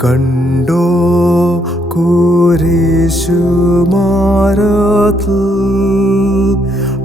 കണ്ടോ കുരിശുമാരത്തിൽ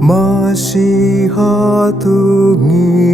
മാഷിഹ തൂങ്ങിക്കൊണ്ടു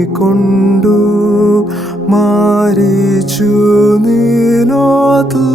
മാരിച്ചു നീലോത്തിൽ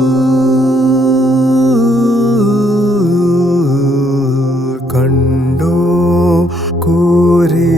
കണ്ടോ കുരിശുമാരത്തിൽ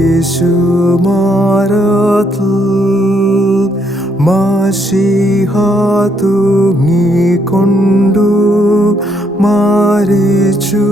മാഷിഹ മാരിച്ചു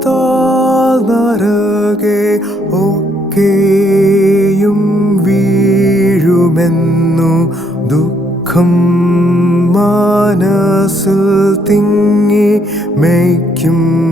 അക്രമത്താൽ നരകെ ഒക്കെയും വീഴുമെന്നു ദുഃഖം മനസ്സിൽ തിങ്ങി മേയ്ക്കും.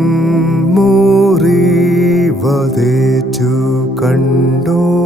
മുറിവതേറ്റു കണ്ടോ?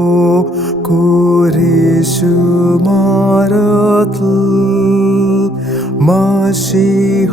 കുരിശുമാരത്തിൽ മാഷിഹ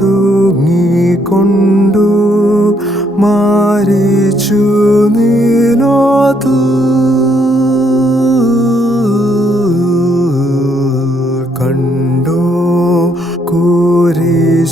തൂങ്ങിക്കൊണ്ടു മാരിച്ചു നീലോത്തിൽ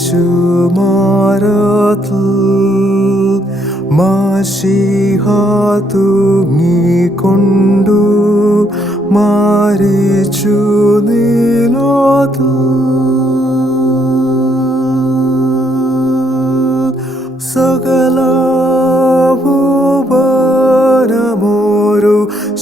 കുരിശുമാരത്തിൽ മാഷിഹ തൂങ്ങിക്കൊണ്ടു മാരിച്ചു നീലോത്തിൽ സകല ഭൂപരമോരു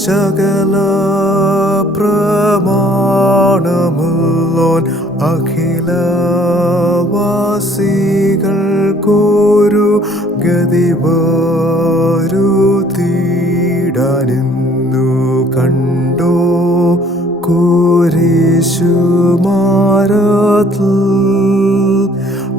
സകല പ്രമാണമുള്ളോൻ അഖിലവാസികൾക്കൊരു ഗതിവരു തീടാനെന്നു കണ്ടോ കുരിശുമാരത്തിൽ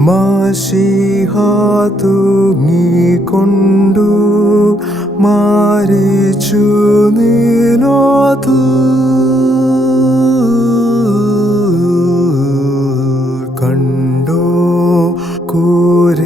മാഷിഹാതുങ്ങിക്കൊണ്ടു മാരിച്ചു നീലോത്തിൽ കുരിശുമാരത്തിൽ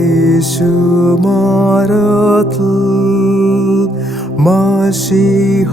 മാഷിഹ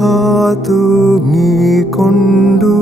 തൂങ്ങിക്കൊണ്ടു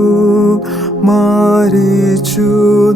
മാരിച്ചു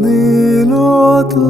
നീലോത്തിൽ.